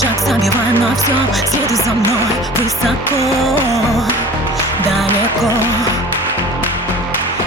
Шаг, забивая на все Следуй за мной высоко, далеко.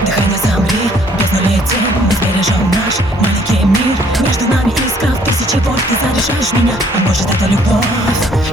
Дыхание земли, бездну летим Мы сбережем наш маленький мир. Между нами искра в тысячи вольт. Ты заряжаешь меня, а может это любовь?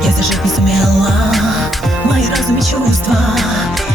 Я зажить не сумела. Мои разум и чувства.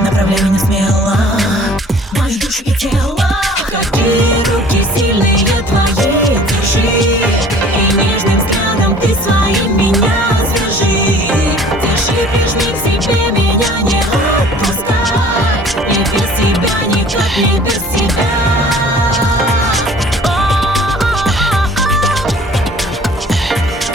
Направляй меня смело. Мою душу и тело Держи, прижми к себе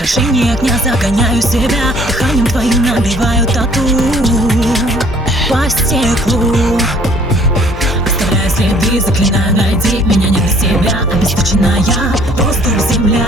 отражении огня загоняю себя. Дыханием твоим набиваю тату. По стеклу. Оставляю следы, заклинаю, найди меня не для себя, Обесточенная, воздух, земля.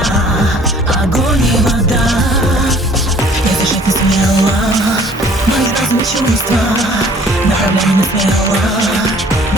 Огонь и вода. Я дышать не смела. Мои разум и чувства. Направляю не смело.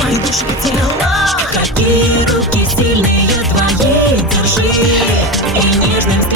Мои души и тело. Какие руки сильные твои. Держи. И нежным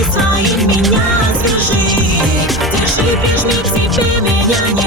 своих меня держи, Держи, прижми к себе меня.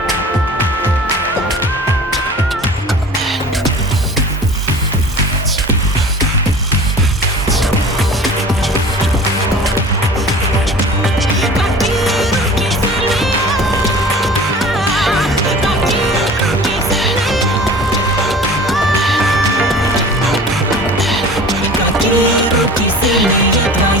руки сильные твои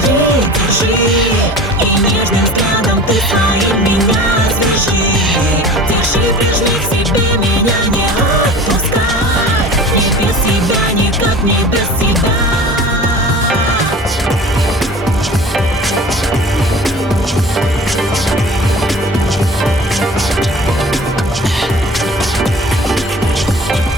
И нежным взглядом ты своим меня свяжи. Держи в прижми к меня не отпускай. И без себя никак не без